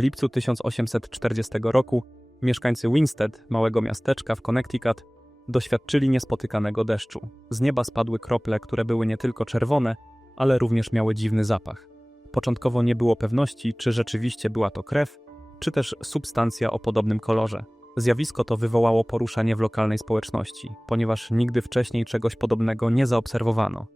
lipcu 1840 roku mieszkańcy Winstead, małego miasteczka w Connecticut, doświadczyli niespotykanego deszczu. Z nieba spadły krople, które były nie tylko czerwone, ale również miały dziwny zapach. Początkowo nie było pewności, czy rzeczywiście była to krew, czy też substancja o podobnym kolorze. Zjawisko to wywołało poruszenie w lokalnej społeczności, ponieważ nigdy wcześniej czegoś podobnego nie zaobserwowano.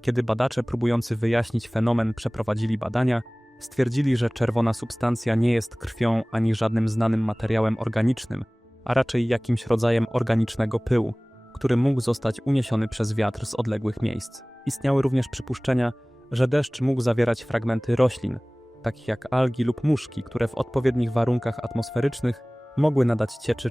Kiedy badacze próbujący wyjaśnić fenomen przeprowadzili badania, stwierdzili, że czerwona substancja nie jest krwią ani żadnym znanym materiałem organicznym, a raczej jakimś rodzajem organicznego pyłu, który mógł zostać uniesiony przez wiatr z odległych miejsc. Istniały również przypuszczenia, że deszcz mógł zawierać fragmenty roślin, takich jak algi lub muszki, które w odpowiednich warunkach atmosferycznych mogły nadać cieczy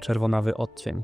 czerwonawy odcień.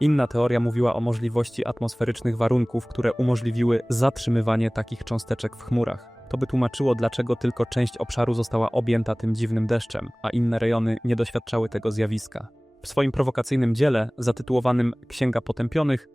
Inna teoria mówiła o możliwości atmosferycznych warunków, które umożliwiły zatrzymywanie takich cząsteczek w chmurach. To by tłumaczyło, dlaczego tylko część obszaru została objęta tym dziwnym deszczem, a inne rejony nie doświadczały tego zjawiska. W swoim prowokacyjnym dziele, zatytułowanym Księga Potępionych,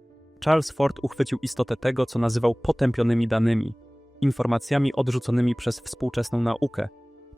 Charles Ford uchwycił istotę tego, co nazywał potępionymi danymi, informacjami odrzuconymi przez współczesną naukę,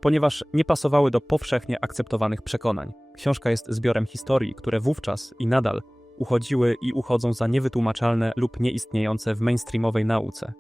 ponieważ nie pasowały do powszechnie akceptowanych przekonań. Książka jest zbiorem historii, które wówczas i nadal uchodziły i uchodzą za niewytłumaczalne lub nieistniejące w mainstreamowej nauce.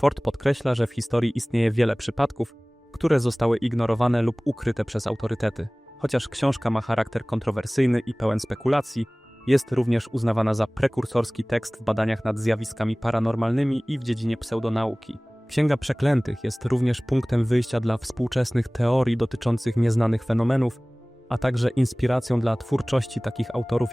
Ford podkreśla, że w historii istnieje wiele przypadków, które zostały ignorowane lub ukryte przez autorytety. Chociaż książka ma charakter kontrowersyjny i pełen spekulacji, jest również uznawana za prekursorski tekst w badaniach nad zjawiskami paranormalnymi i w dziedzinie pseudonauki. Księga Przeklętych jest również punktem wyjścia dla współczesnych teorii dotyczących nieznanych fenomenów, a także inspiracją dla twórczości takich autorów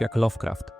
jak Lovecraft.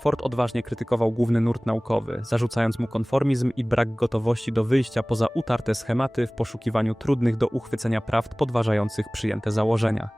Ford odważnie krytykował główny nurt naukowy, zarzucając mu konformizm i brak gotowości do wyjścia poza utarte schematy w poszukiwaniu trudnych do uchwycenia prawd podważających przyjęte założenia.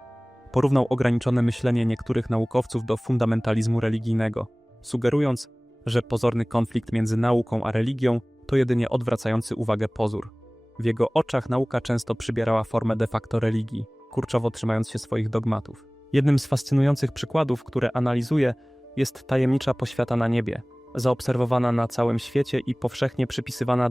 Porównał ograniczone myślenie niektórych naukowców do fundamentalizmu religijnego, sugerując, że pozorny konflikt między nauką a religią to jedynie odwracający uwagę pozór. W jego oczach nauka często przybierała formę de facto religii, kurczowo trzymając się swoich dogmatów. Jednym z fascynujących przykładów, które analizuje, jest tajemnicza poświata na niebie, zaobserwowana na całym świecie i powszechnie przypisywana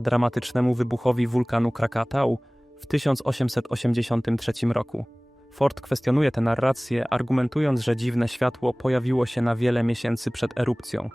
dramatycznemu wybuchowi wulkanu Krakatau w 1883 roku. Ford kwestionuje tę narrację, argumentując, że dziwne światło pojawiło się na wiele miesięcy przed erupcją.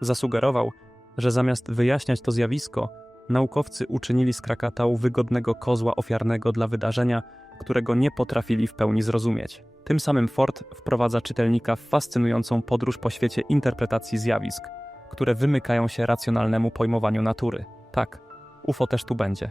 Zasugerował, że zamiast wyjaśniać to zjawisko, naukowcy uczynili z Krakatau wygodnego kozła ofiarnego dla wydarzenia, którego nie potrafili w pełni zrozumieć. Tym samym Ford wprowadza czytelnika w fascynującą podróż po świecie interpretacji zjawisk, które wymykają się racjonalnemu pojmowaniu natury. Tak, UFO też tu będzie.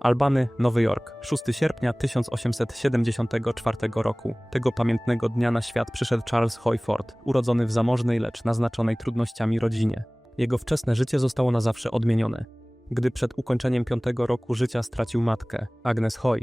Albany, Nowy Jork, 6 sierpnia 1874 roku. Tego pamiętnego dnia na świat przyszedł Charles Hoyford, urodzony w zamożnej, lecz naznaczonej trudnościami rodzinie. Jego wczesne życie zostało na zawsze odmienione, gdy przed ukończeniem piątego roku życia stracił matkę, Agnes Hoy.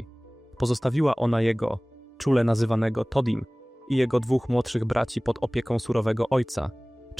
Pozostawiła ona jego, czule nazywanego Todim, i jego dwóch młodszych braci pod opieką surowego ojca,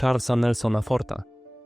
Charlesa Nelsona Forta.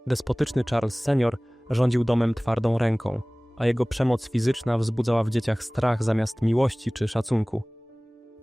Despotyczny Charles senior rządził domem twardą ręką, a jego przemoc fizyczna wzbudzała w dzieciach strach zamiast miłości czy szacunku.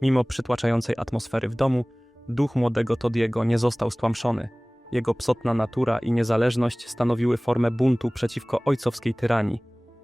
Mimo przytłaczającej atmosfery w domu, duch młodego Todiego nie został stłamszony. Jego psotna natura i niezależność stanowiły formę buntu przeciwko ojcowskiej tyranii,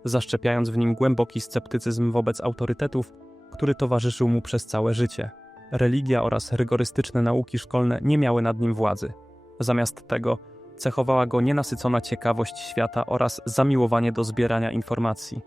zaszczepiając w nim głęboki sceptycyzm wobec autorytetów, który towarzyszył mu przez całe życie. Religia oraz rygorystyczne nauki szkolne nie miały nad nim władzy. Zamiast tego cechowała go nienasycona ciekawość świata oraz zamiłowanie do zbierania informacji.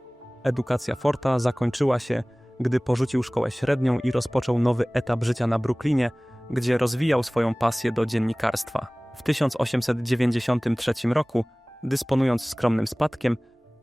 Edukacja Forta zakończyła się, gdy porzucił szkołę średnią i rozpoczął nowy etap życia na Brooklynie, gdzie rozwijał swoją pasję do dziennikarstwa. W 1893 roku, dysponując skromnym spadkiem,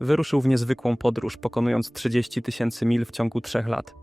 wyruszył w niezwykłą podróż, pokonując 30 tysięcy mil w ciągu trzech lat.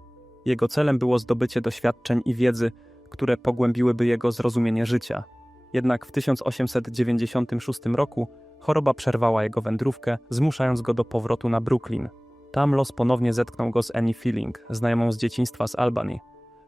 Jego celem było zdobycie doświadczeń i wiedzy, które pogłębiłyby jego zrozumienie życia. Jednak w 1896 roku choroba przerwała jego wędrówkę, zmuszając go do powrotu na Brooklyn. Tam los ponownie zetknął go z Annie Feeling, znajomą z dzieciństwa z Albany.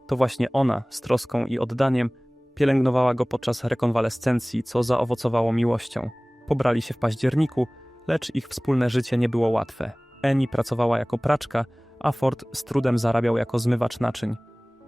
To właśnie ona, z troską i oddaniem, pielęgnowała go podczas rekonwalescencji, co zaowocowało miłością. Pobrali się w październiku, lecz ich wspólne życie nie było łatwe. Annie pracowała jako praczka, a Ford z trudem zarabiał jako zmywacz naczyń.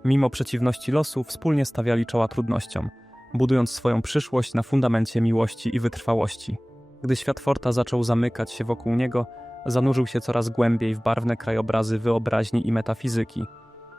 Mimo przeciwności losu, wspólnie stawiali czoła trudnościom, budując swoją przyszłość na fundamencie miłości i wytrwałości. Gdy świat Forta zaczął zamykać się wokół niego, zanurzył się coraz głębiej w barwne krajobrazy wyobraźni i metafizyki.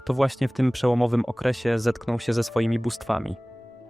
to właśnie w tym przełomowym okresie zetknął się ze swoimi bóstwami.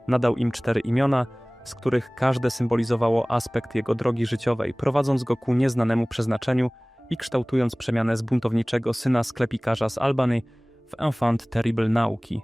Nadał im cztery imiona, z których każde symbolizowało aspekt jego drogi życiowej, prowadząc go ku nieznanemu przeznaczeniu i kształtując przemianę z buntowniczego syna sklepikarza z Albany w enfant terrible nauki.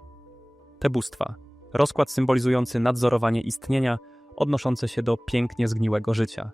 Te bóstwa. Rozkład symbolizujący nadzorowanie istnienia, odnoszące się do pięknie zgniłego życia.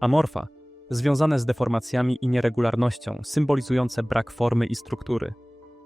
Amorfa, związane z deformacjami i nieregularnością, symbolizujące brak formy i struktury.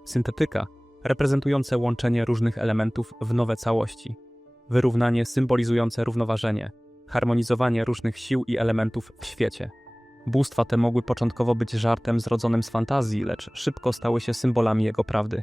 Syntetyka, reprezentujące łączenie różnych elementów w nowe całości. Wyrównanie symbolizujące równoważenie, harmonizowanie różnych sił i elementów w świecie. Bóstwa te mogły początkowo być żartem zrodzonym z fantazji, lecz szybko stały się symbolami jego prawdy.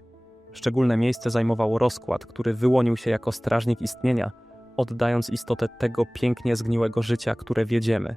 Szczególne miejsce zajmował rozkład, który wyłonił się jako strażnik istnienia, oddając istotę tego pięknie zgniłego życia, które wiedziemy.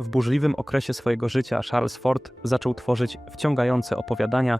W burzliwym okresie swojego życia Charles Ford zaczął tworzyć wciągające opowiadania,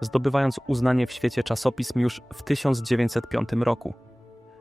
zdobywając uznanie w świecie czasopism już w 1905 roku.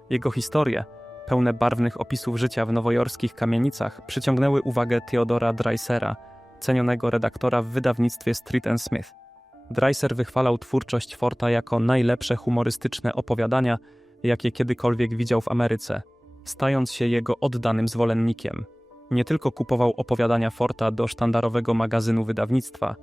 Jego historie, pełne barwnych opisów życia w nowojorskich kamienicach, przyciągnęły uwagę Theodora Dreisera, cenionego redaktora w wydawnictwie Street and Smith. Dreiser wychwalał twórczość Forta jako najlepsze humorystyczne opowiadania, jakie kiedykolwiek widział w Ameryce, stając się jego oddanym zwolennikiem. Nie tylko kupował opowiadania Forta do sztandarowego magazynu wydawnictwa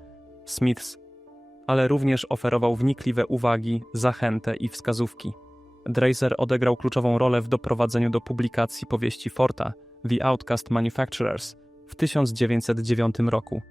Smiths, ale również oferował wnikliwe uwagi, zachętę i wskazówki. Dreiser odegrał kluczową rolę w doprowadzeniu do publikacji powieści Forta The Outcast Manufacturers w 1909 roku.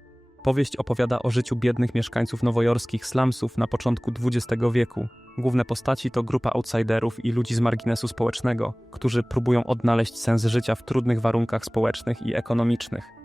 Powieść opowiada o życiu biednych mieszkańców nowojorskich slumsów na początku XX wieku. Główne postaci to grupa outsiderów i ludzi z marginesu społecznego, którzy próbują odnaleźć sens życia w trudnych warunkach społecznych i ekonomicznych.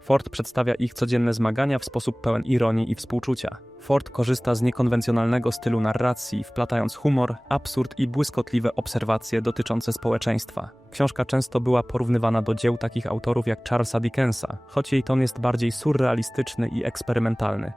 Ford przedstawia ich codzienne zmagania w sposób pełen ironii i współczucia. Ford korzysta z niekonwencjonalnego stylu narracji, wplatając humor, absurd i błyskotliwe obserwacje dotyczące społeczeństwa. Książka często była porównywana do dzieł takich autorów jak Charlesa Dickensa, choć jej ton jest bardziej surrealistyczny i eksperymentalny.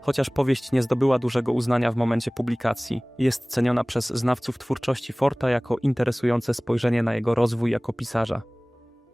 Chociaż powieść nie zdobyła dużego uznania w momencie publikacji, jest ceniona przez znawców twórczości Forta jako interesujące spojrzenie na jego rozwój jako pisarza.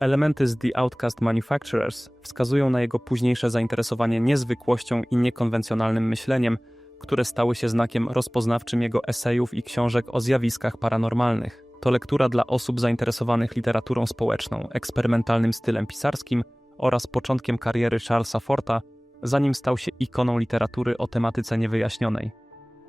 Elementy z The Outcast Manufacturers wskazują na jego późniejsze zainteresowanie niezwykłością i niekonwencjonalnym myśleniem, które stały się znakiem rozpoznawczym jego esejów i książek o zjawiskach paranormalnych. To lektura dla osób zainteresowanych literaturą społeczną, eksperymentalnym stylem pisarskim oraz początkiem kariery Charlesa Forta, zanim stał się ikoną literatury o tematyce niewyjaśnionej.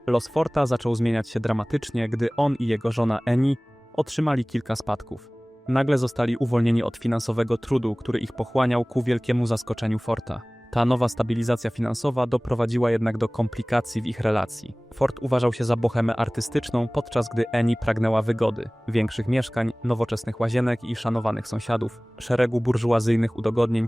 Los Forta zaczął zmieniać się dramatycznie, gdy on i jego żona Eni otrzymali kilka spadków. Nagle zostali uwolnieni od finansowego trudu, który ich pochłaniał ku wielkiemu zaskoczeniu Forta. Ta nowa stabilizacja finansowa doprowadziła jednak do komplikacji w ich relacji. Ford uważał się za bohemę artystyczną, podczas gdy Eni pragnęła wygody, większych mieszkań, nowoczesnych łazienek i szanowanych sąsiadów, szeregu burżuazyjnych udogodnień,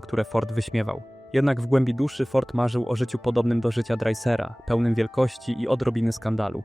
które Ford wyśmiewał. Jednak w głębi duszy Ford marzył o życiu podobnym do życia Dreisera, pełnym wielkości i odrobiny skandalu.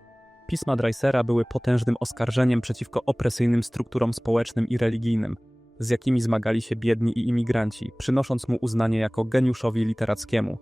Pisma Dreisera były potężnym oskarżeniem przeciwko opresyjnym strukturom społecznym i religijnym, z jakimi zmagali się biedni i imigranci, przynosząc mu uznanie jako geniuszowi literackiemu,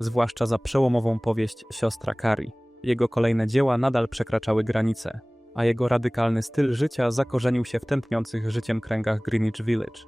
zwłaszcza za przełomową powieść Siostra Carrie. Jego kolejne dzieła nadal przekraczały granice, a jego radykalny styl życia zakorzenił się w tętniących życiem kręgach Greenwich Village.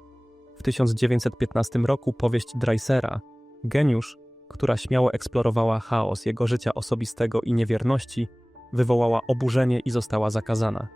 W 1915 roku powieść Dreisera, Geniusz, która śmiało eksplorowała chaos jego życia osobistego i niewierności, wywołała oburzenie i została zakazana.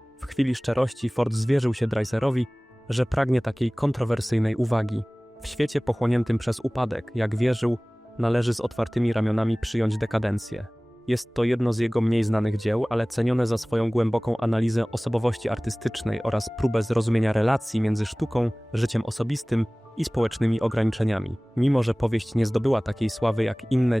W chwili szczerości Ford zwierzył się Dreiserowi, że pragnie takiej kontrowersyjnej uwagi. W świecie pochłoniętym przez upadek, jak wierzył, należy z otwartymi ramionami przyjąć dekadencję. Jest to jedno z jego mniej znanych dzieł, ale cenione za swoją głęboką analizę osobowości artystycznej oraz próbę zrozumienia relacji między sztuką, życiem osobistym i społecznymi ograniczeniami. Mimo, że powieść nie zdobyła takiej sławy jak inne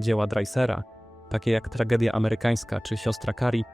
dzieła Dreisera, takie jak Tragedia Amerykańska czy Siostra Carrie,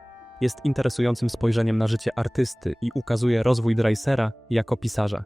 jest interesującym spojrzeniem na życie artysty i ukazuje rozwój Dreisera jako pisarza.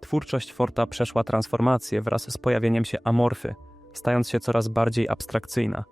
Twórczość Forta przeszła transformację wraz z pojawieniem się amorfy, stając się coraz bardziej abstrakcyjna.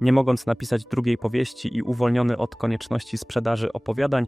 Nie mogąc napisać drugiej powieści i uwolniony od konieczności sprzedaży opowiadań,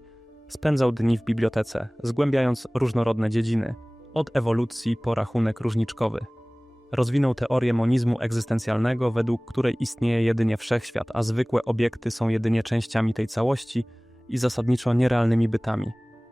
spędzał dni w bibliotece, zgłębiając różnorodne dziedziny, od ewolucji po rachunek różniczkowy. Rozwinął teorię monizmu egzystencjalnego, według której istnieje jedynie wszechświat, a zwykłe obiekty są jedynie częściami tej całości i zasadniczo nierealnymi bytami.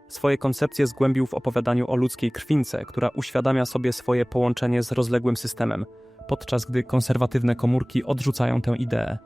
Swoje koncepcje zgłębił w opowiadaniu o ludzkiej krwince, która uświadamia sobie swoje połączenie z rozległym systemem, podczas gdy konserwatywne komórki odrzucają tę ideę.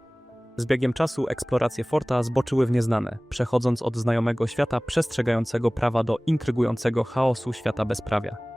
Z biegiem czasu eksploracje Forta zboczyły w nieznane, przechodząc od znajomego świata przestrzegającego prawa do intrygującego chaosu świata bezprawia.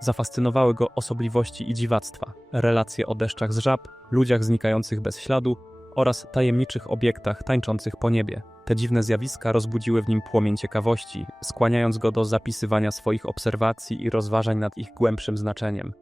Zafascynowały go osobliwości i dziwactwa, relacje o deszczach z żab, ludziach znikających bez śladu oraz tajemniczych obiektach tańczących po niebie. Te dziwne zjawiska rozbudziły w nim płomień ciekawości, skłaniając go do zapisywania swoich obserwacji i rozważań nad ich głębszym znaczeniem.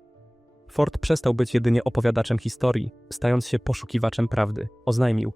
Ford przestał być jedynie opowiadaczem historii, stając się poszukiwaczem prawdy. Oznajmił: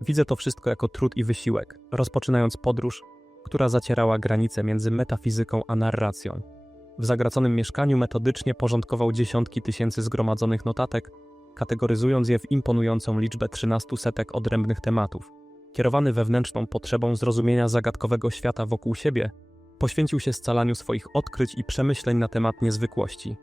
Widzę to wszystko jako trud i wysiłek, rozpoczynając podróż, która zacierała granice między metafizyką a narracją. W zagraconym mieszkaniu metodycznie porządkował dziesiątki tysięcy zgromadzonych notatek, kategoryzując je w imponującą liczbę 13 setek odrębnych tematów. Kierowany wewnętrzną potrzebą zrozumienia zagadkowego świata wokół siebie, poświęcił się scalaniu swoich odkryć i przemyśleń na temat niezwykłości.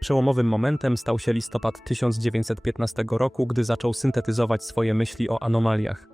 Przełomowym momentem stał się listopad 1915 roku, gdy zaczął syntetyzować swoje myśli o anomaliach.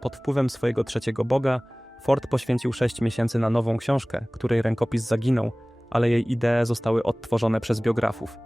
Pod wpływem swojego trzeciego boga, Ford poświęcił sześć miesięcy na nową książkę, której rękopis zaginął, ale jej idee zostały odtworzone przez biografów.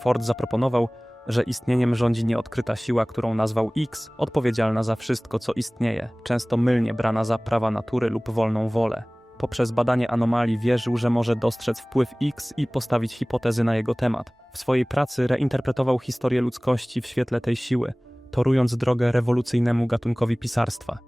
Ford zaproponował, że istnieniem rządzi nieodkryta siła, którą nazwał X, odpowiedzialna za wszystko, co istnieje, często mylnie brana za prawa natury lub wolną wolę. Poprzez badanie anomalii wierzył, że może dostrzec wpływ X i postawić hipotezy na jego temat. W swojej pracy reinterpretował historię ludzkości w świetle tej siły, torując drogę rewolucyjnemu gatunkowi pisarstwa.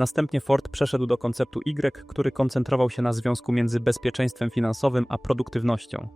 Następnie Ford przeszedł do konceptu Y, który koncentrował się na związku między bezpieczeństwem finansowym a produktywnością.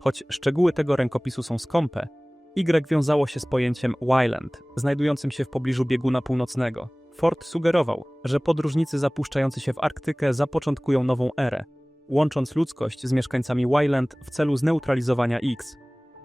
Choć szczegóły tego rękopisu są skąpe, Y wiązało się z pojęciem Wyland, znajdującym się w pobliżu bieguna północnego. Ford sugerował, że podróżnicy zapuszczający się w Arktykę zapoczątkują nową erę, łącząc ludzkość z mieszkańcami Wyland w celu zneutralizowania X.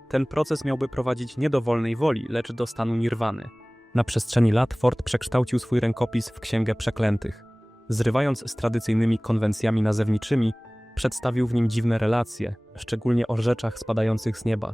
Ten proces miałby prowadzić nie do wolnej woli, lecz do stanu nirwany. Na przestrzeni lat Ford przekształcił swój rękopis w Księgę Przeklętych. Zrywając z tradycyjnymi konwencjami nazewniczymi, przedstawił w nim dziwne relacje, szczególnie o rzeczach spadających z nieba,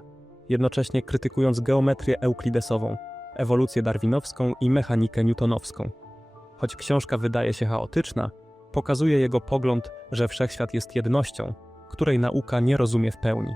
jednocześnie krytykując geometrię euklidesową, ewolucję darwinowską i mechanikę newtonowską. Choć książka wydaje się chaotyczna, pokazuje jego pogląd, że wszechświat jest jednością, której nauka nie rozumie w pełni.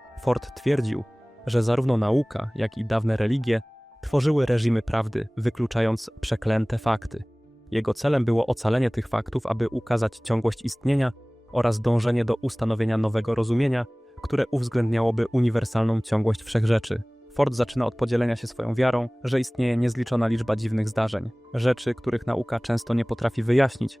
Ford twierdził, że zarówno nauka, jak i dawne religie tworzyły reżimy prawdy, wykluczając przeklęte fakty. Jego celem było ocalenie tych faktów, aby ukazać ciągłość istnienia oraz dążenie do ustanowienia nowego rozumienia, które uwzględniałoby uniwersalną ciągłość wszechrzeczy. Ford zaczyna od podzielenia się swoją wiarą, że istnieje niezliczona liczba dziwnych zdarzeń, rzeczy, których nauka często nie potrafi wyjaśnić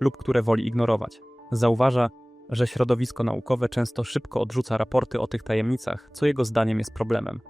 lub które woli ignorować. Zauważa, że środowisko naukowe często szybko odrzuca raporty o tych tajemnicach, co jego zdaniem jest problemem.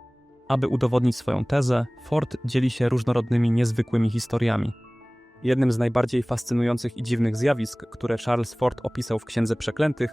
Aby udowodnić swoją tezę, Ford dzieli się różnorodnymi, niezwykłymi historiami. Jednym z najbardziej fascynujących i dziwnych zjawisk, które Charles Ford opisał w Księdze Przeklętych,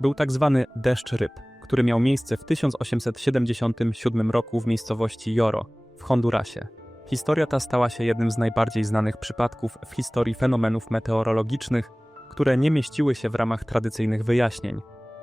był tak zwany deszcz ryb, który miał miejsce w 1877 roku w miejscowości Joro w Hondurasie. Historia ta stała się jednym z najbardziej znanych przypadków w historii fenomenów meteorologicznych, które nie mieściły się w ramach tradycyjnych wyjaśnień.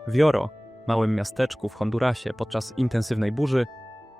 W Joro, małym miasteczku w Hondurasie, podczas intensywnej burzy,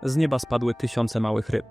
z nieba spadły tysiące małych ryb.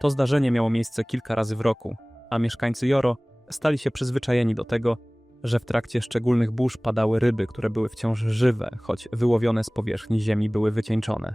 To zdarzenie miało miejsce kilka razy w roku, a mieszkańcy Joro stali się przyzwyczajeni do tego, że w trakcie szczególnych burz padały ryby, które były wciąż żywe, choć wyłowione z powierzchni ziemi były wycieńczone.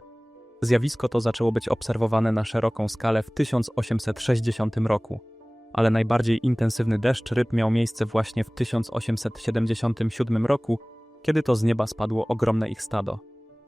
Zjawisko to zaczęło być obserwowane na szeroką skalę w 1860 roku, ale najbardziej intensywny deszcz ryb miał miejsce właśnie w 1877 roku, kiedy to z nieba spadło ogromne ich stado.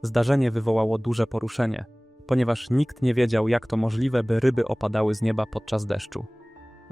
Zdarzenie wywołało duże poruszenie, ponieważ nikt nie wiedział, jak to możliwe, by ryby opadały z nieba podczas deszczu.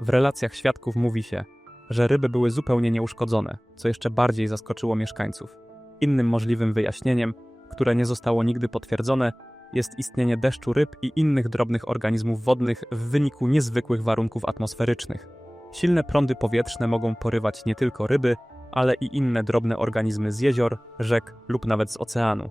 W relacjach świadków mówi się, że ryby były zupełnie nieuszkodzone, co jeszcze bardziej zaskoczyło mieszkańców. Innym możliwym wyjaśnieniem, które nie zostało nigdy potwierdzone, jest istnienie deszczu ryb i innych drobnych organizmów wodnych w wyniku niezwykłych warunków atmosferycznych. Silne prądy powietrzne mogą porywać nie tylko ryby, ale i inne drobne organizmy z jezior, rzek lub nawet z oceanu.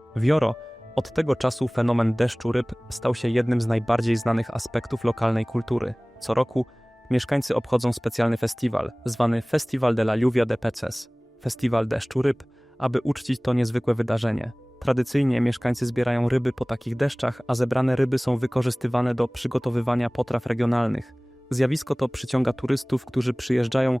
W Joro od tego czasu fenomen deszczu ryb stał się jednym z najbardziej znanych aspektów lokalnej kultury. Co roku mieszkańcy obchodzą specjalny festiwal, zwany Festival de la Lluvia de Peces, festiwal deszczu ryb, aby uczcić to niezwykłe wydarzenie. Tradycyjnie mieszkańcy zbierają ryby po takich deszczach, a zebrane ryby są wykorzystywane do przygotowywania potraw regionalnych. Zjawisko to przyciąga turystów, którzy przyjeżdżają,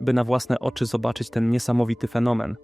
by na własne oczy zobaczyć ten niesamowity fenomen.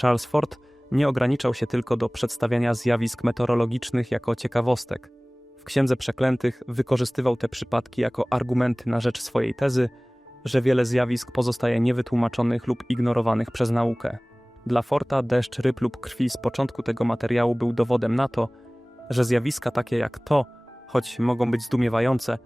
Charles Ford nie ograniczał się tylko do przedstawiania zjawisk meteorologicznych jako ciekawostek. W Księdze Przeklętych wykorzystywał te przypadki jako argumenty na rzecz swojej tezy, że wiele zjawisk pozostaje niewytłumaczonych lub ignorowanych przez naukę. Dla Forta deszcz ryb lub krwi z początku tego materiału był dowodem na to, że zjawiska takie jak to, choć mogą być zdumiewające,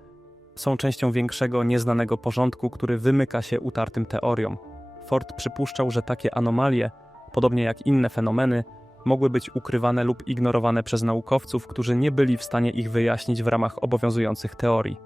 są częścią większego, nieznanego porządku, który wymyka się utartym teoriom. Ford przypuszczał, że takie anomalie, podobnie jak inne fenomeny, mogły być ukrywane lub ignorowane przez naukowców, którzy nie byli w stanie ich wyjaśnić w ramach obowiązujących teorii.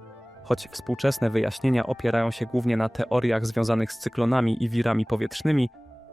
Choć współczesne wyjaśnienia opierają się głównie na teoriach związanych z cyklonami i wirami powietrznymi,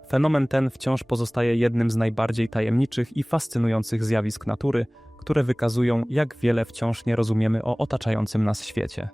fenomen ten wciąż pozostaje jednym z najbardziej tajemniczych i fascynujących zjawisk natury, które wykazują, jak wiele wciąż nie rozumiemy o otaczającym nas świecie.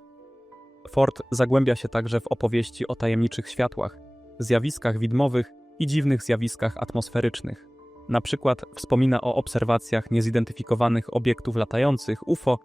Ford zagłębia się także w opowieści o tajemniczych światłach, zjawiskach widmowych i dziwnych zjawiskach atmosferycznych. Na przykład wspomina o obserwacjach niezidentyfikowanych obiektów latających UFO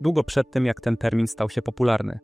długo przed tym, jak ten termin stał się popularny.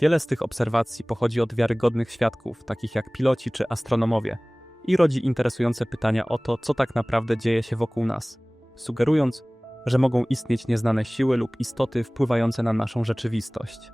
Wiele z tych obserwacji pochodzi od wiarygodnych świadków, takich jak piloci czy astronomowie, i rodzi interesujące pytania o to, co tak naprawdę dzieje się wokół nas, sugerując, że mogą istnieć nieznane siły lub istoty wpływające na naszą rzeczywistość.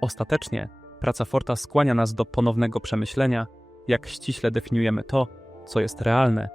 Ostatecznie, praca Forta skłania nas do ponownego przemyślenia, jak ściśle definiujemy to, co jest realne,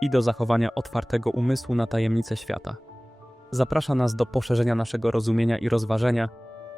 i do zachowania otwartego umysłu na tajemnice świata. Zaprasza nas do poszerzenia naszego rozumienia i rozważenia,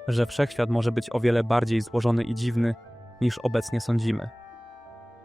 że wszechświat może być o wiele bardziej złożony i dziwny, niż obecnie sądzimy.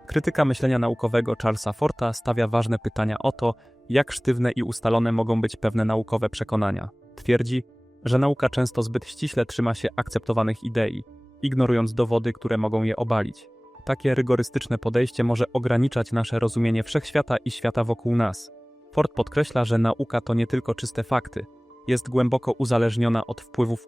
Krytyka myślenia naukowego Charlesa Forta stawia ważne pytania o to, jak sztywne i ustalone mogą być pewne naukowe przekonania. Twierdzi, że nauka często zbyt ściśle trzyma się akceptowanych idei, ignorując dowody, które mogą je obalić. Takie rygorystyczne podejście może ograniczać nasze rozumienie wszechświata i świata wokół nas. Ford podkreśla, że nauka to nie tylko czyste fakty, jest głęboko uzależniona od wpływów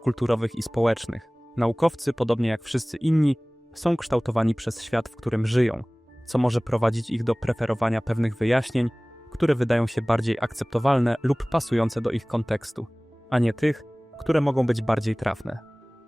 kulturowych i społecznych. Naukowcy, podobnie jak wszyscy inni, są kształtowani przez świat, w którym żyją, co może prowadzić ich do preferowania pewnych wyjaśnień, które wydają się bardziej akceptowalne lub pasujące do ich kontekstu, a nie tych, które mogą być bardziej trafne.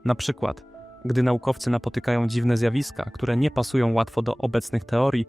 Na przykład, gdy naukowcy napotykają dziwne zjawiska, które nie pasują łatwo do obecnych teorii,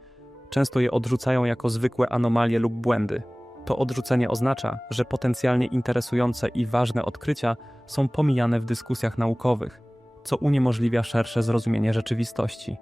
często je odrzucają jako zwykłe anomalie lub błędy. To odrzucenie oznacza, że potencjalnie interesujące i ważne odkrycia są pomijane w dyskusjach naukowych, co uniemożliwia szersze zrozumienie rzeczywistości.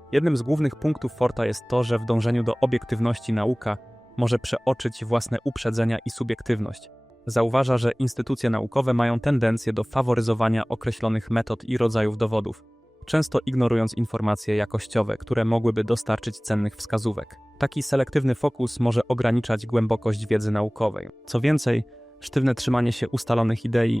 Jednym z głównych punktów Forta jest to, że w dążeniu do obiektywności nauka może przeoczyć własne uprzedzenia i subiektywność. Zauważa, że instytucje naukowe mają tendencję do faworyzowania określonych metod i rodzajów dowodów, często ignorując informacje jakościowe, które mogłyby dostarczyć cennych wskazówek. Taki selektywny fokus może ograniczać głębokość wiedzy naukowej. Co więcej, sztywne trzymanie się ustalonych idei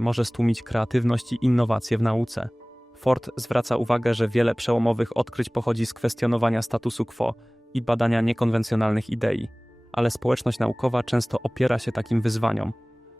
może stłumić kreatywność i innowacje w nauce. Ford zwraca uwagę, że wiele przełomowych odkryć pochodzi z kwestionowania statusu quo i badania niekonwencjonalnych idei, ale społeczność naukowa często opiera się takim wyzwaniom,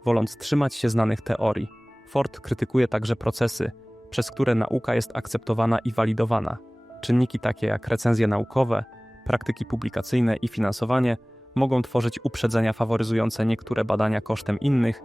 woląc trzymać się znanych teorii. Ford krytykuje także procesy, przez które nauka jest akceptowana i walidowana. Czynniki takie jak recenzje naukowe, praktyki publikacyjne i finansowanie mogą tworzyć uprzedzenia faworyzujące niektóre badania kosztem innych,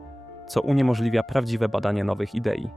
co uniemożliwia prawdziwe badanie nowych idei.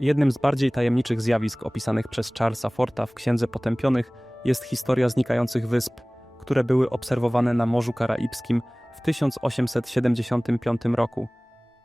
Jednym z bardziej tajemniczych zjawisk opisanych przez Charlesa Forta w Księdze Potępionych jest historia znikających wysp, które były obserwowane na Morzu Karaibskim w 1875 roku.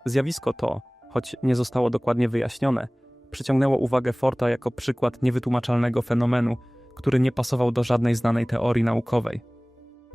Zjawisko to, choć nie zostało dokładnie wyjaśnione, przyciągnęło uwagę Forta jako przykład niewytłumaczalnego fenomenu, który nie pasował do żadnej znanej teorii naukowej.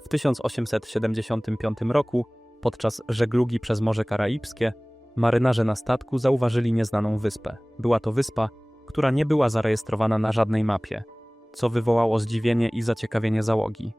W 1875 roku, podczas żeglugi przez Morze Karaibskie, marynarze na statku zauważyli nieznaną wyspę. Była to wyspa, która nie była zarejestrowana na żadnej mapie, co wywołało zdziwienie i zaciekawienie załogi.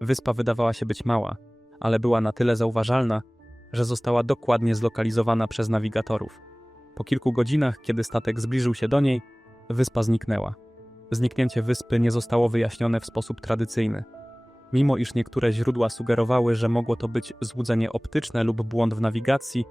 Wyspa wydawała się być mała, ale była na tyle zauważalna, że została dokładnie zlokalizowana przez nawigatorów. Po kilku godzinach, kiedy statek zbliżył się do niej, wyspa zniknęła. Zniknięcie wyspy nie zostało wyjaśnione w sposób tradycyjny. Mimo iż niektóre źródła sugerowały, że mogło to być złudzenie optyczne lub błąd w nawigacji,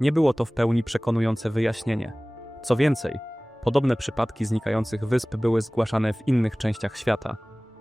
nie było to w pełni przekonujące wyjaśnienie. Co więcej, podobne przypadki znikających wysp były zgłaszane w innych częściach świata,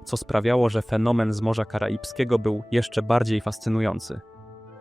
co sprawiało, że fenomen z Morza Karaibskiego był jeszcze bardziej fascynujący.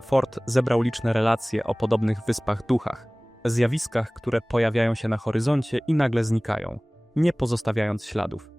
Ford zebrał liczne relacje o podobnych wyspach duchach, zjawiskach, które pojawiają się na horyzoncie i nagle znikają, nie pozostawiając śladów.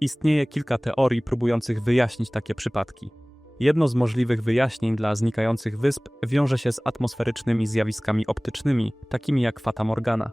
Istnieje kilka teorii próbujących wyjaśnić takie przypadki. Jedno z możliwych wyjaśnień dla znikających wysp wiąże się z atmosferycznymi zjawiskami optycznymi, takimi jak Fata Morgana.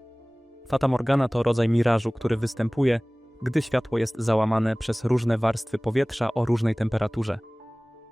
Fata Morgana to rodzaj mirażu, który występuje, gdy światło jest załamane przez różne warstwy powietrza o różnej temperaturze.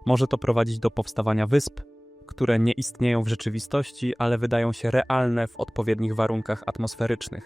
Może to prowadzić do powstawania wysp, które nie istnieją w rzeczywistości, ale wydają się realne w odpowiednich warunkach atmosferycznych.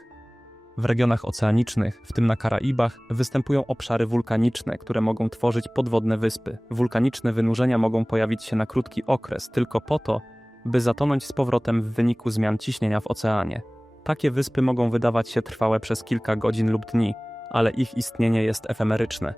W regionach oceanicznych, w tym na Karaibach, występują obszary wulkaniczne, które mogą tworzyć podwodne wyspy. Wulkaniczne wynurzenia mogą pojawić się na krótki okres, tylko po to, by zatonąć z powrotem w wyniku zmian ciśnienia w oceanie. Takie wyspy mogą wydawać się trwałe przez kilka godzin lub dni, ale ich istnienie jest efemeryczne.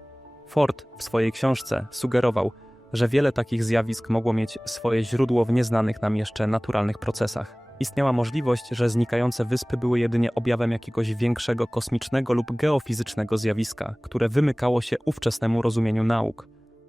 Ford w swojej książce sugerował, że wiele takich zjawisk mogło mieć swoje źródło w nieznanych nam jeszcze naturalnych procesach. Istniała możliwość, że znikające wyspy były jedynie objawem jakiegoś większego kosmicznego lub geofizycznego zjawiska, które wymykało się ówczesnemu rozumieniu nauk.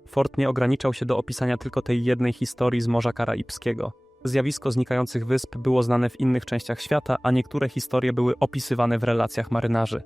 Ford nie ograniczał się do opisania tylko tej jednej historii z Morza Karaibskiego. Zjawisko znikających wysp było znane w innych częściach świata, a niektóre historie były opisywane w relacjach marynarzy.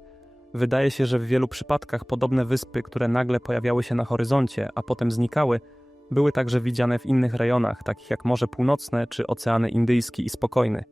Wydaje się, że w wielu przypadkach podobne wyspy, które nagle pojawiały się na horyzoncie, a potem znikały, były także widziane w innych rejonach, takich jak Morze Północne czy Oceany Indyjski i Spokojny.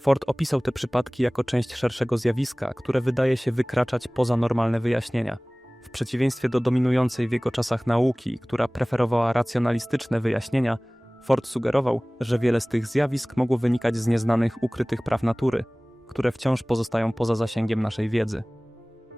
Ford opisał te przypadki jako część szerszego zjawiska, które wydaje się wykraczać poza normalne wyjaśnienia. W przeciwieństwie do dominującej w jego czasach nauki, która preferowała racjonalistyczne wyjaśnienia, Ford sugerował, że wiele z tych zjawisk mogło wynikać z nieznanych, ukrytych praw natury, które wciąż pozostają poza zasięgiem naszej wiedzy.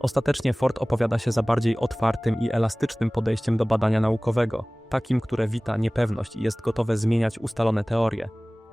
Ostatecznie Ford opowiada się za bardziej otwartym i elastycznym podejściem do badania naukowego, takim, które wita niepewność i jest gotowe zmieniać ustalone teorie,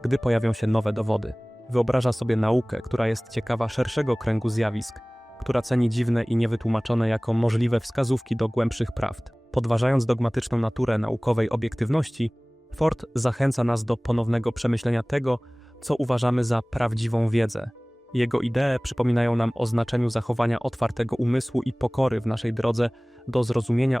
gdy pojawią się nowe dowody. Wyobraża sobie naukę, która jest ciekawa szerszego kręgu zjawisk, która ceni dziwne i niewytłumaczone jako możliwe wskazówki do głębszych prawd. Podważając dogmatyczną naturę naukowej obiektywności, Ford zachęca nas do ponownego przemyślenia tego, co uważamy za prawdziwą wiedzę, jego idee przypominają nam o znaczeniu zachowania otwartego umysłu i pokory w naszej drodze do zrozumienia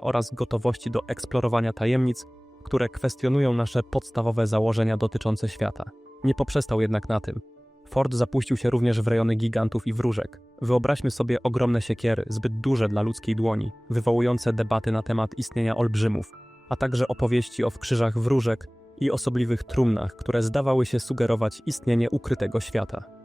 oraz gotowości do eksplorowania tajemnic, które kwestionują nasze podstawowe założenia dotyczące świata. Nie poprzestał jednak na tym. Ford zapuścił się również w rejony gigantów i wróżek. Wyobraźmy sobie ogromne siekiery, zbyt duże dla ludzkiej dłoni, wywołujące debaty na temat istnienia olbrzymów, a także opowieści o wkrzyżach wróżek i osobliwych trumnach, które zdawały się sugerować istnienie ukrytego świata.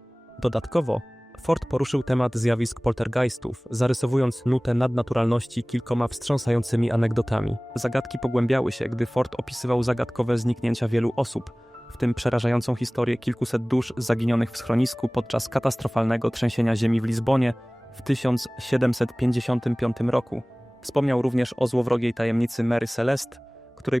Dodatkowo, Ford poruszył temat zjawisk poltergeistów, zarysowując nutę nadnaturalności kilkoma wstrząsającymi anegdotami. Zagadki pogłębiały się, gdy Ford opisywał zagadkowe zniknięcia wielu osób, w tym przerażającą historię kilkuset dusz zaginionych w schronisku podczas katastrofalnego trzęsienia ziemi w Lizbonie w 1755 roku. Wspomniał również o złowrogiej tajemnicy Mary Celeste, której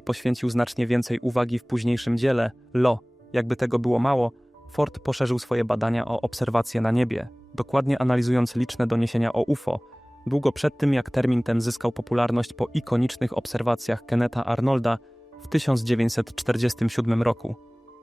poświęcił znacznie więcej uwagi w późniejszym dziele Lo. Jakby tego było mało, Ford poszerzył swoje badania o obserwacje na niebie, dokładnie analizując liczne doniesienia o UFO, długo przed tym jak termin ten zyskał popularność po ikonicznych obserwacjach Kenneta Arnolda w 1947 roku.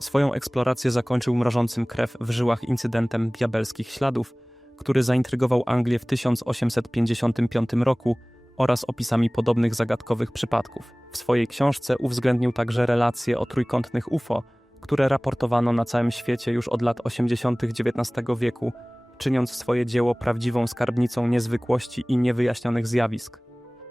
Swoją eksplorację zakończył mrożącym krew w żyłach incydentem diabelskich śladów, który zaintrygował Anglię w 1855 roku oraz opisami podobnych zagadkowych przypadków. W swojej książce uwzględnił także relacje o trójkątnych UFO, które raportowano na całym świecie już od lat 80. XIX wieku, czyniąc swoje dzieło prawdziwą skarbnicą niezwykłości i niewyjaśnionych zjawisk.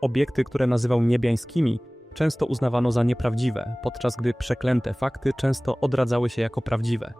Obiekty, które nazywał niebiańskimi, często uznawano za nieprawdziwe, podczas gdy przeklęte fakty często odradzały się jako prawdziwe.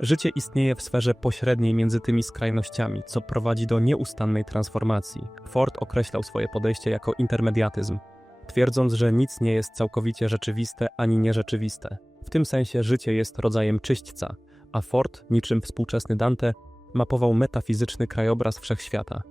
Życie istnieje w sferze pośredniej między tymi skrajnościami, co prowadzi do nieustannej transformacji. Ford określał swoje podejście jako intermediatyzm, twierdząc, że nic nie jest całkowicie rzeczywiste ani nierzeczywiste. W tym sensie życie jest rodzajem czyśćca, a Ford, niczym współczesny Dante, mapował metafizyczny krajobraz wszechświata.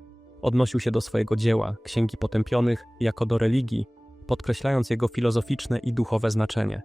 Odnosił się do swojego dzieła, Księgi Potępionych, jako do religii, podkreślając jego filozoficzne i duchowe znaczenie.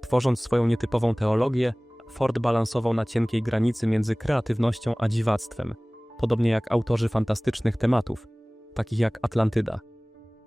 Tworząc swoją nietypową teologię, Ford balansował na cienkiej granicy między kreatywnością a dziwactwem, podobnie jak autorzy fantastycznych tematów, takich jak Atlantyda.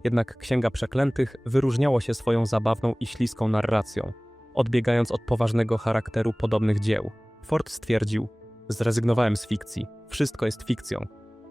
Jednak Księga Przeklętych wyróżniało się swoją zabawną i śliską narracją, odbiegając od poważnego charakteru podobnych dzieł. Ford stwierdził: Zrezygnowałem z fikcji, wszystko jest fikcją,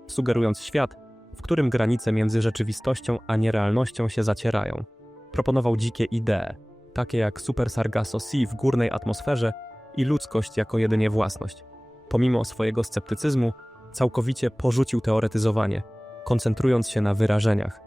sugerując świat, w którym granice między rzeczywistością a nierealnością się zacierają. Proponował dzikie idee, takie jak Super Sargasso Sea w górnej atmosferze i ludzkość jako jedynie własność. Pomimo swojego sceptycyzmu, całkowicie porzucił teoretyzowanie, koncentrując się na wyrażeniach.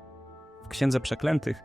W Księdze Przeklętych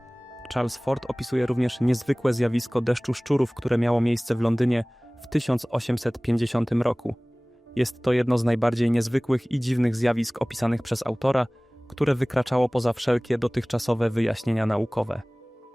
Charles Ford opisuje również niezwykłe zjawisko deszczu szczurów, które miało miejsce w Londynie w 1850 roku. Jest to jedno z najbardziej niezwykłych i dziwnych zjawisk opisanych przez autora, które wykraczało poza wszelkie dotychczasowe wyjaśnienia naukowe.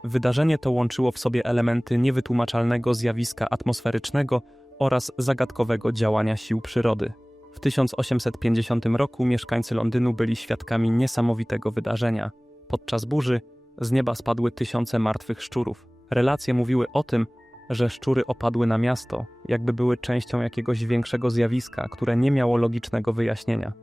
Wydarzenie to łączyło w sobie elementy niewytłumaczalnego zjawiska atmosferycznego oraz zagadkowego działania sił przyrody. W 1850 roku mieszkańcy Londynu byli świadkami niesamowitego wydarzenia. Podczas burzy z nieba spadły tysiące martwych szczurów. Relacje mówiły o tym, że szczury opadły na miasto, jakby były częścią jakiegoś większego zjawiska, które nie miało logicznego wyjaśnienia.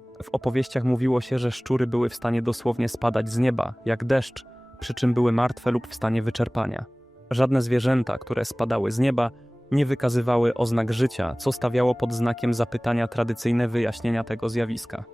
W opowieściach mówiło się, że szczury były w stanie dosłownie spadać z nieba, jak deszcz, przy czym były martwe lub w stanie wyczerpania. Żadne zwierzęta, które spadały z nieba, nie wykazywały oznak życia, co stawiało pod znakiem zapytania tradycyjne wyjaśnienia tego zjawiska.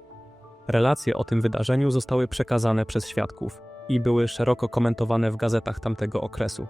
Relacje o tym wydarzeniu zostały przekazane przez świadków i były szeroko komentowane w gazetach tamtego okresu.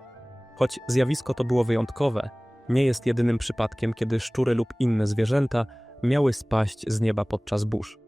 Choć zjawisko to było wyjątkowe, nie jest jedynym przypadkiem, kiedy szczury lub inne zwierzęta miały spaść z nieba podczas burz.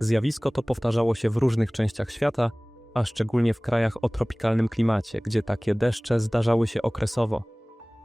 Zjawisko to powtarzało się w różnych częściach świata, a szczególnie w krajach o tropikalnym klimacie, gdzie takie deszcze zdarzały się okresowo.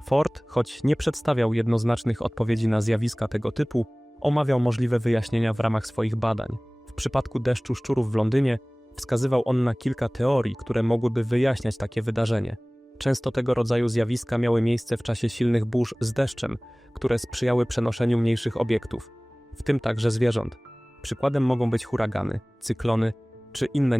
Ford, choć nie przedstawiał jednoznacznych odpowiedzi na zjawiska tego typu, omawiał możliwe wyjaśnienia w ramach swoich badań. W przypadku deszczu szczurów w Londynie wskazywał on na kilka teorii, które mogłyby wyjaśniać takie wydarzenie. Często tego rodzaju zjawiska miały miejsce w czasie silnych burz z deszczem, które sprzyjały przenoszeniu mniejszych obiektów, w tym także zwierząt. Przykładem mogą być huragany, cyklony czy inne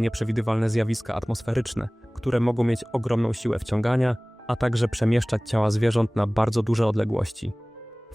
nieprzewidywalne zjawiska atmosferyczne, które mogą mieć ogromną siłę wciągania, a także przemieszczać ciała zwierząt na bardzo duże odległości.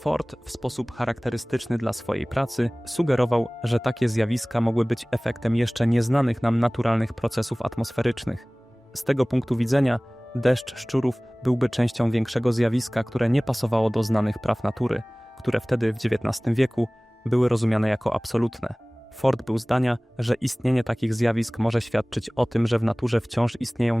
Ford w sposób charakterystyczny dla swojej pracy sugerował, że takie zjawiska mogły być efektem jeszcze nieznanych nam naturalnych procesów atmosferycznych. Z tego punktu widzenia deszcz szczurów byłby częścią większego zjawiska, które nie pasowało do znanych praw natury, które wtedy w XIX wieku były rozumiane jako absolutne. Ford był zdania, że istnienie takich zjawisk może świadczyć o tym, że w naturze wciąż istnieją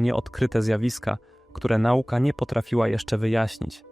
nieodkryte zjawiska, które nauka nie potrafiła jeszcze wyjaśnić.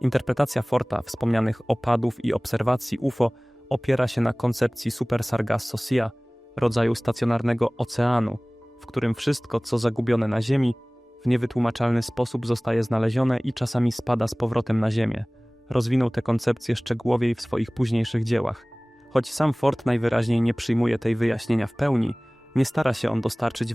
Interpretacja Forta wspomnianych opadów i obserwacji UFO opiera się na koncepcji Super Sargasso Sea, rodzaju stacjonarnego oceanu, w którym wszystko, co zagubione na Ziemi, w niewytłumaczalny sposób zostaje znalezione i czasami spada z powrotem na Ziemię. Rozwinął tę koncepcję szczegółowiej w swoich późniejszych dziełach. Choć sam Ford najwyraźniej nie przyjmuje tej wyjaśnienia w pełni, nie stara się on dostarczyć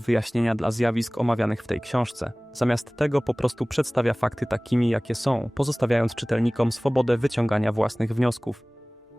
wyjaśnienia dla zjawisk omawianych w tej książce. Zamiast tego po prostu przedstawia fakty takimi, jakie są, pozostawiając czytelnikom swobodę wyciągania własnych wniosków.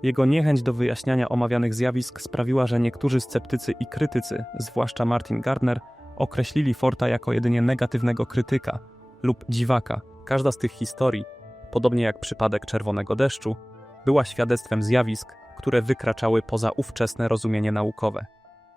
Jego niechęć do wyjaśniania omawianych zjawisk sprawiła, że niektórzy sceptycy i krytycy, zwłaszcza Martin Gardner, określili Forta jako jedynie negatywnego krytyka lub dziwaka. Każda z tych historii, podobnie jak przypadek czerwonego deszczu, była świadectwem zjawisk, które wykraczały poza ówczesne rozumienie naukowe.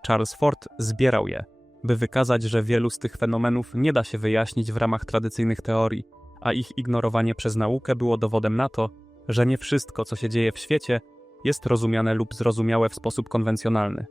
Charles Ford zbierał je, by wykazać, że wielu z tych fenomenów nie da się wyjaśnić w ramach tradycyjnych teorii, a ich ignorowanie przez naukę było dowodem na to, że nie wszystko, co się dzieje w świecie, jest rozumiane lub zrozumiałe w sposób konwencjonalny.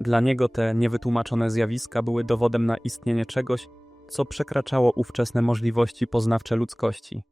Dla niego te niewytłumaczone zjawiska były dowodem na istnienie czegoś, co przekraczało ówczesne możliwości poznawcze ludzkości.